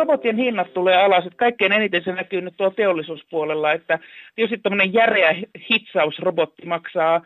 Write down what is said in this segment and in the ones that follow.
robottien hinnat tulee alas, että kaikkein eniten se näkyy nyt tuolla teollisuuspuolella, että tietysti tämmöinen järeä hitsausrobotti maksaa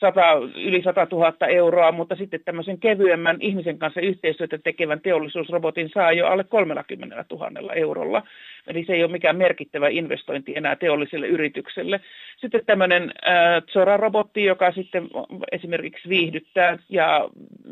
100, yli 100 000 euroa, mutta sitten tämmöisen kevyemmän ihmisen kanssa yhteistyötä tekevän teollisuusrobotin saa jo alle 30 000 eurolla. Eli se ei ole mikään merkittävä investointi enää teolliselle yritykselle. Sitten tämmöinen äh, Zora-robotti, joka sitten esimerkiksi viihdyttää ja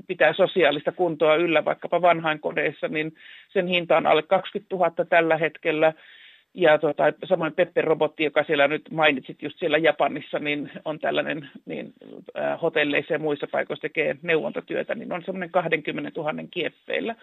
pitää sosiaalista kuntoa yllä vaikkapa vanhainkodeissa, niin sen hinta on alle 20 000 tällä hetkellä. Ja tota, samoin Pepper-robotti, joka siellä nyt mainitsit just siellä Japanissa, niin on tällainen, niin äh, hotelleissa ja muissa paikoissa tekee neuvontatyötä, niin on semmoinen 20 000 kieppeillä.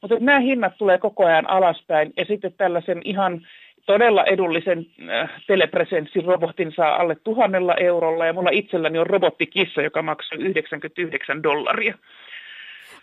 Mutta nämä hinnat tulee koko ajan alaspäin ja sitten tällaisen ihan todella edullisen äh, telepresenssirobotin saa alle tuhannella eurolla ja mulla itselläni on robottikissa, joka maksaa 99 dollaria.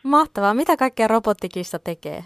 Mahtavaa. Mitä kaikkea robottikissa tekee?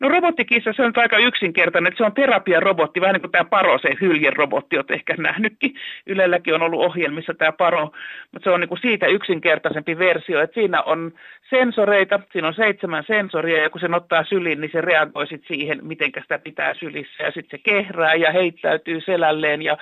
No robottikissa se on aika yksinkertainen, että se on terapiarobotti, vähän niin kuin tämä Paro, se hyljerobotti, olet ehkä nähnytkin. Ylelläkin on ollut ohjelmissa tämä Paro, mutta se on niin kuin siitä yksinkertaisempi versio, että siinä on sensoreita, siinä on seitsemän sensoria ja kun se ottaa syliin, niin se reagoi sit siihen, miten sitä pitää sylissä. Ja sitten se kehrää ja heittäytyy selälleen. Ja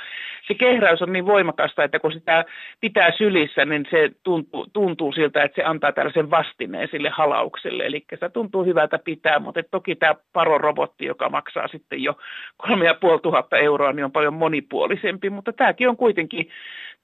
se kehräys on niin voimakasta, että kun sitä pitää sylissä, niin se tuntuu, tuntuu siltä, että se antaa tällaisen vastineen sille halaukselle, eli se tuntuu hyvältä pitää, mutta toki tämä Paro-robotti, joka maksaa sitten jo 3500 euroa, niin on paljon monipuolisempi, mutta tämäkin on kuitenkin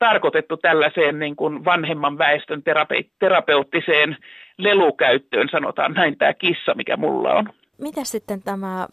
tarkoitettu tällaiseen niin kuin vanhemman väestön terape- terapeuttiseen lelukäyttöön, sanotaan näin tämä kissa, mikä mulla on. Mitä sitten tämä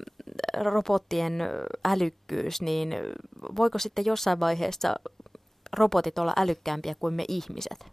robottien älykkyys, niin voiko sitten jossain vaiheessa robotit olla älykkäämpiä kuin me ihmiset?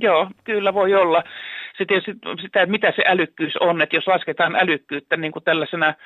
Joo, kyllä voi olla. Tietysti sitä, että mitä se älykkyys on, että jos lasketaan älykkyyttä niin kuin tällaisena äh,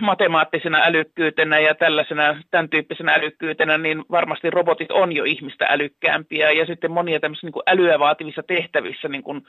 matemaattisena älykkyytenä ja tällaisena, tämän tyyppisenä älykkyytenä, niin varmasti robotit on jo ihmistä älykkäämpiä. Ja sitten monia tämmöisissä niin kuin älyä vaativissa tehtävissä, niin kuin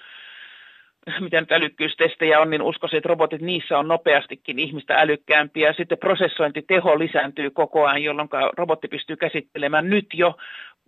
mitä nyt älykkyystestejä on, niin uskoisin, että robotit niissä on nopeastikin ihmistä älykkäämpiä. Sitten prosessointiteho lisääntyy koko ajan, jolloin robotti pystyy käsittelemään nyt jo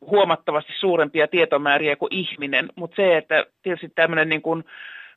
huomattavasti suurempia tietomääriä kuin ihminen. Mutta se, että tietysti tämmöinen niin kuin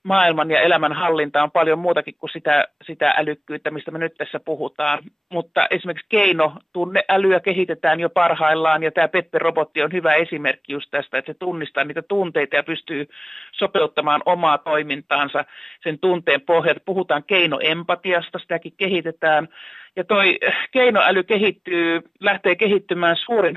maailman ja elämän hallinta on paljon muutakin kuin sitä, sitä älykkyyttä, mistä me nyt tässä puhutaan. Mutta esimerkiksi keinotunneälyä kehitetään jo parhaillaan, ja tämä Peppe-robotti on hyvä esimerkki just tästä, että se tunnistaa niitä tunteita ja pystyy sopeuttamaan omaa toimintaansa sen tunteen pohjalta. Puhutaan keinoempatiasta, sitäkin kehitetään. Ja toi keinoäly kehittyy, lähtee kehittymään suurin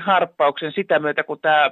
harppauksen sitä myötä, kun tämä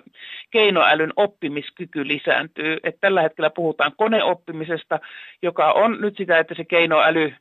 keinoälyn oppimiskyky lisääntyy. Et tällä hetkellä puhutaan koneoppimisesta, joka on nyt sitä, että se keinoäly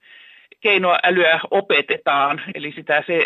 keinoälyä opetetaan, eli sitä, se,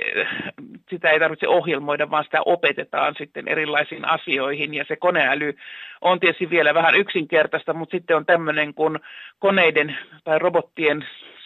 sitä ei tarvitse ohjelmoida, vaan sitä opetetaan sitten erilaisiin asioihin, ja se koneäly on tietysti vielä vähän yksinkertaista, mutta sitten on tämmöinen kuin koneiden tai robottien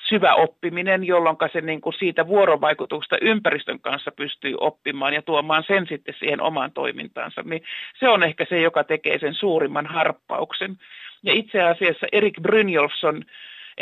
syvä oppiminen, jolloin se niin kuin siitä vuorovaikutuksesta ympäristön kanssa pystyy oppimaan ja tuomaan sen sitten siihen omaan toimintaansa. Niin se on ehkä se, joka tekee sen suurimman harppauksen. Ja itse asiassa Erik Brynjolfsson,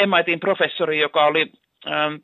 MITin professori, joka oli ähm,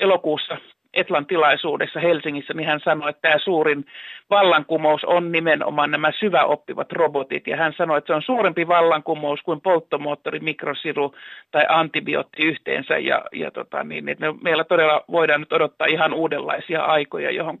elokuussa Etlan tilaisuudessa Helsingissä, niin hän sanoi, että tämä suurin vallankumous on nimenomaan nämä syväoppivat robotit. Ja hän sanoi, että se on suurempi vallankumous kuin polttomoottori, mikrosiru tai antibiootti yhteensä. Ja, ja tota, niin, että me, meillä todella voidaan nyt odottaa ihan uudenlaisia aikoja, johon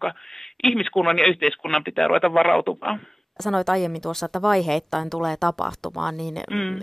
ihmiskunnan ja yhteiskunnan pitää ruveta varautumaan. Sanoit aiemmin tuossa, että vaiheittain tulee tapahtumaan, niin mm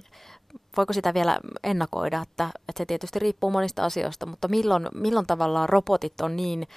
voiko sitä vielä ennakoida, että, että se tietysti riippuu monista asioista, mutta milloin, milloin tavallaan robotit on niin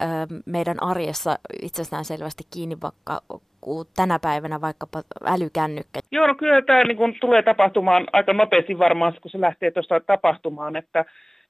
ö, meidän arjessa itsestään selvästi kiinni vaikka kuin tänä päivänä vaikkapa älykännykkä? Joo, no kyllä tämä niin kun tulee tapahtumaan aika nopeasti varmaan, kun se lähtee tuosta tapahtumaan, että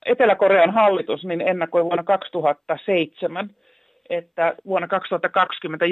Etelä-Korean hallitus niin ennakoi vuonna 2007 että vuonna 2020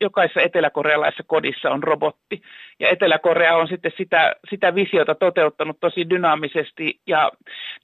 jokaisessa eteläkorealaisessa kodissa on robotti. Ja Etelä-Korea on sitten sitä, sitä visiota toteuttanut tosi dynaamisesti. Ja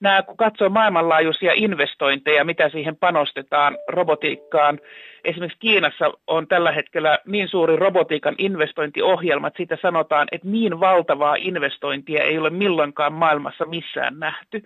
nämä, kun katsoo maailmanlaajuisia investointeja, mitä siihen panostetaan robotiikkaan, esimerkiksi Kiinassa on tällä hetkellä niin suuri robotiikan investointiohjelma, että siitä sanotaan, että niin valtavaa investointia ei ole milloinkaan maailmassa missään nähty.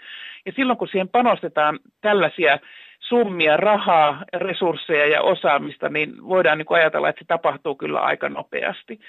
Ja silloin kun siihen panostetaan tällaisia summia, rahaa, resursseja ja osaamista, niin voidaan niin ajatella, että se tapahtuu kyllä aika nopeasti.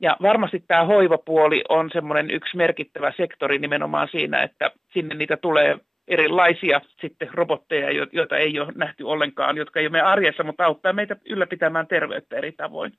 Ja varmasti tämä hoivapuoli on semmoinen yksi merkittävä sektori nimenomaan siinä, että sinne niitä tulee erilaisia sitten robotteja, joita ei ole nähty ollenkaan, jotka ei ole meidän arjessa, mutta auttaa meitä ylläpitämään terveyttä eri tavoin.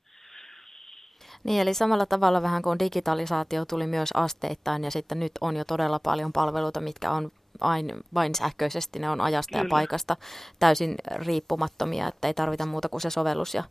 Niin, eli samalla tavalla vähän kuin digitalisaatio tuli myös asteittain ja sitten nyt on jo todella paljon palveluita, mitkä on ain, vain sähköisesti, ne on ajasta Kyllä. ja paikasta täysin riippumattomia, että ei tarvita muuta kuin se sovellus ja,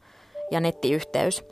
ja nettiyhteys.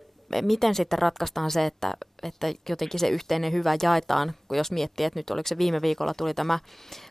Miten sitten ratkaistaan se, että, että jotenkin se yhteinen hyvä jaetaan, kun jos miettii, että nyt oliko se viime viikolla tuli tämä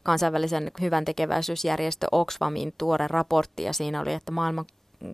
kansainvälisen hyvän tekeväisyysjärjestö Oxfamin tuore raportti ja siinä oli, että maailman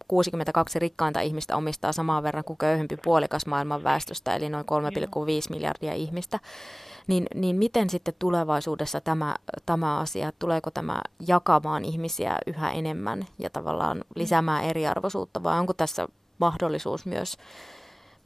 62 rikkainta ihmistä omistaa samaan verran kuin köyhempi puolikas maailman väestöstä, eli noin 3,5 miljardia ihmistä. Niin, niin miten sitten tulevaisuudessa tämä, tämä asia, tuleeko tämä jakamaan ihmisiä yhä enemmän ja tavallaan lisäämään eriarvoisuutta, vai onko tässä mahdollisuus myös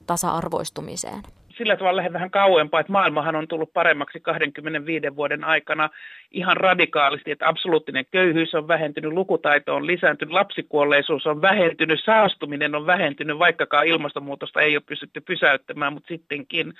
tasa-arvoistumiseen? Sillä tavalla lähden vähän kauempaa, että maailmahan on tullut paremmaksi 25 vuoden aikana ihan radikaalisti, että absoluuttinen köyhyys on vähentynyt, lukutaito on lisääntynyt, lapsikuolleisuus on vähentynyt, saastuminen on vähentynyt, vaikkakaan ilmastonmuutosta ei ole pystytty pysäyttämään, mutta sittenkin.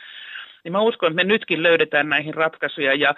Niin mä uskon, että me nytkin löydetään näihin ratkaisuja ja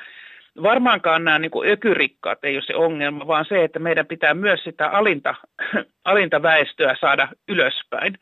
varmaankaan nämä niin kuin ökyrikkaat ei ole se ongelma, vaan se, että meidän pitää myös sitä alinta, alinta väestöä saada ylöspäin.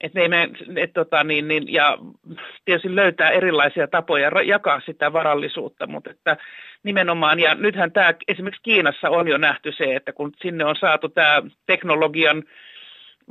Et me, et, tota, niin, niin, ja tietysti löytää erilaisia tapoja jakaa sitä varallisuutta, mutta että nimenomaan, ja nythän tämä esimerkiksi Kiinassa on jo nähty se, että kun sinne on saatu tämä teknologian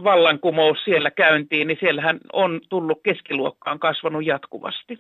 vallankumous siellä käyntiin, niin siellähän on tullut keskiluokkaan kasvanut jatkuvasti.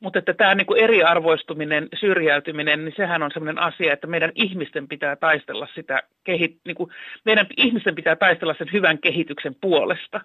Mutta että tämä niin kuin eriarvoistuminen, syrjäytyminen, niin sehän on sellainen asia, että meidän ihmisten pitää taistella sitä, kehit, niin kuin, meidän ihmisten pitää taistella sen hyvän kehityksen puolesta.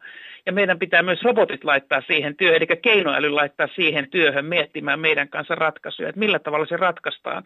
Ja meidän pitää myös robotit laittaa siihen työhön, eli keinoäly laittaa siihen työhön miettimään meidän kanssa ratkaisuja, että millä tavalla se ratkaistaan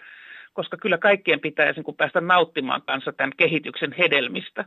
koska kyllä kaikkien pitäisi niin päästä nauttimaan kanssa tämän kehityksen hedelmistä.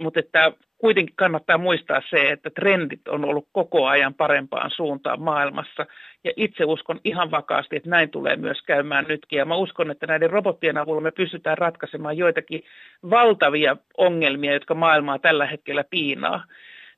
Mutta että kuitenkin kannattaa muistaa se, että trendit on ollut koko ajan parempaan suuntaan maailmassa. Ja itse uskon ihan vakaasti, että näin tulee myös käymään nytkin. Ja mä uskon, että näiden robottien avulla me pystytään ratkaisemaan joitakin valtavia ongelmia, jotka maailmaa tällä hetkellä piinaa.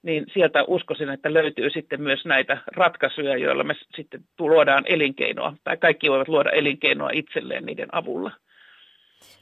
Niin sieltä uskoisin, että löytyy sitten myös näitä ratkaisuja, joilla me sitten luodaan elinkeinoa, tai kaikki voivat luoda elinkeinoa itselleen niiden avulla.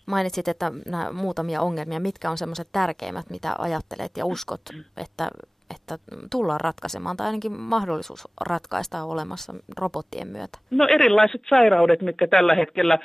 Mainitsit, että nämä muutamia ongelmia. Mitkä on semmoiset tärkeimmät, mitä ajattelet ja uskot, että, että tullaan ratkaisemaan, tai ainakin mahdollisuus ratkaista on olemassa robottien myötä? No erilaiset sairaudet, mitkä tällä hetkellä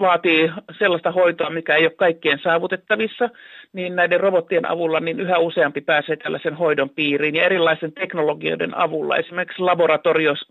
vaatii sellaista hoitoa, mikä ei ole kaikkien saavutettavissa, niin näiden robottien avulla niin yhä useampi pääsee tällaisen hoidon piiriin ja erilaisen teknologioiden avulla, esimerkiksi laboratoriossa,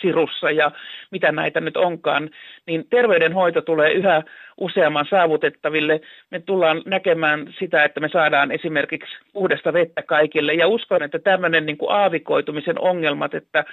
sirussa ja mitä näitä nyt onkaan, niin terveydenhoito tulee yhä useamman saavutettaville. Me tullaan näkemään sitä, että me saadaan esimerkiksi puhdasta vettä kaikille ja uskon, että tämmöinen niin kuin aavikoitumisen ongelmat, että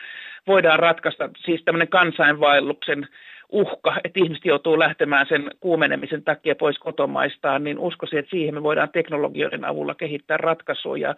voidaan ratkaista siis tämmöinen kansainvaelluksen uhka, että ihmiset joutuu lähtemään sen kuumenemisen takia pois kotomaistaan, niin uskoisin, että siihen me voidaan teknologioiden avulla kehittää ratkaisuja.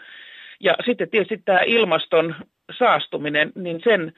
Ja sitten tietysti tämä ilmaston saastuminen, niin sen,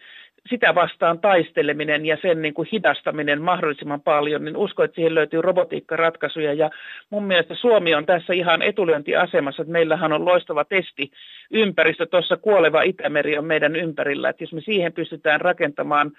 sitä vastaan taisteleminen ja sen niin kuin hidastaminen mahdollisimman paljon, niin uskon, että siihen löytyy robotiikkaratkaisuja. Ja mun mielestä Suomi on tässä ihan etulyöntiasemassa, että meillähän on loistava testi ympäristö, tuossa kuoleva Itämeri on meidän ympärillä, että jos me siihen pystytään rakentamaan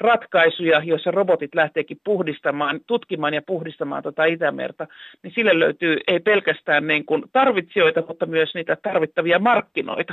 ratkaisuja, joissa robotit lähteekin puhdistamaan, tutkimaan ja puhdistamaan tuota Itämerta, niin sille löytyy ei pelkästään niin kuin tarvitsijoita, mutta myös niitä tarvittavia markkinoita.